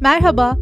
Merhaba,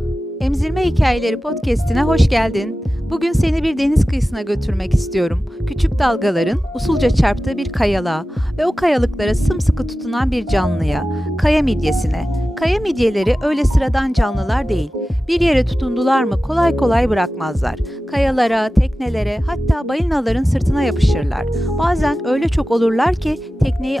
Emzirme Hikayeleri podcastine hoş geldin. Bugün seni bir deniz kıyısına götürmek istiyorum. Küçük dalgaların usulca çarptığı bir kayalığa ve o kayalıklara sımsıkı tutunan bir canlıya, kaya midyesine. Kaya midyeleri öyle sıradan canlılar değil. Bir yere tutundular mı kolay kolay bırakmazlar. Kayalara, teknelere, hatta balinaların sırtına yapışırlar. Bazen öyle çok olurlar ki tekneyi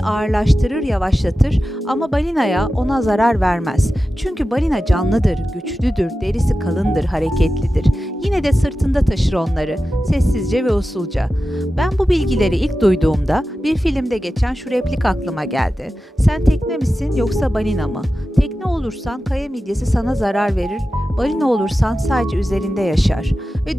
ağırlaştırır, yavaşlatır ama balinaya ona zarar vermez. Çünkü balina canlıdır, güçlüdür, derisi kalındır, hareketlidir. Yine de sırtında taşır onları, sessizce ve usulca. Ben bu bilgileri ilk duyduğumda bir filmde geçen şu replik aklıma geldi. Sen tekne misin yoksa balina mı? Tekne olursan kaya midyesi sana zarar verir, balina olursan sadece üzerinde yaşar. Ve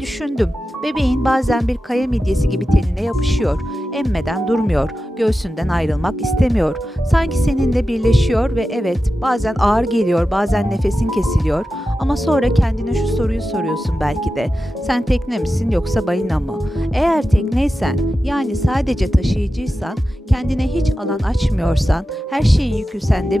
düşündüm, bebeğin bazen bir kaya midyesi gibi tenine yapışıyor, emmeden durmuyor, göğsünden ayrılmak istemiyor. Sanki seninle birleşiyor ve evet bazen ağır geliyor, bazen nefesin kesiliyor ama sonra kendine şu soruyu soruyorsun belki de. Sen tekne misin yoksa balina mı? Eğer tekneysen yani sadece taşıyıcıysan, kendine hiç alan açmıyorsan, her şeyin yükü sende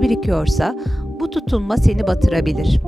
birikiyorsa bu tutunma seni batırabilir.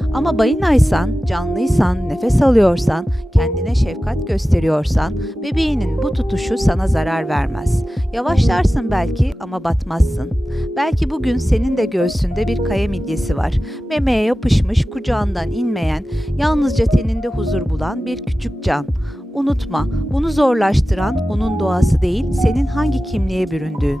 Ama balinaysan, canlıysan, nefes alıyorsan, kendine şefkat gösteriyorsan, bebeğinin bu tutuşu sana zarar vermez. Yavaşlarsın belki ama batmazsın. Belki bugün senin de göğsünde bir kaya midyesi var. Memeye yapışmış, kucağından inmeyen, yalnızca teninde huzur bulan bir küçük can. Unutma, bunu zorlaştıran onun doğası değil, senin hangi kimliğe büründüğün.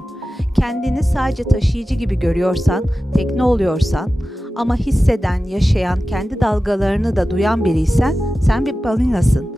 Kendini sadece taşıyıcı gibi görüyorsan, tekne oluyorsan ama hisseden, yaşayan, kendi dalgalarını da duyan biriysen sen bir balinasın.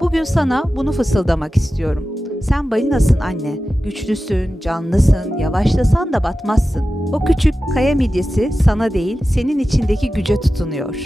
Bugün sana bunu fısıldamak istiyorum. Sen balinasın anne. Güçlüsün, canlısın, yavaşlasan da batmazsın. O küçük kaya midyesi sana değil, senin içindeki güce tutunuyor.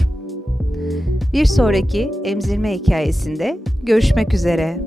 Bir sonraki emzirme hikayesinde görüşmek üzere.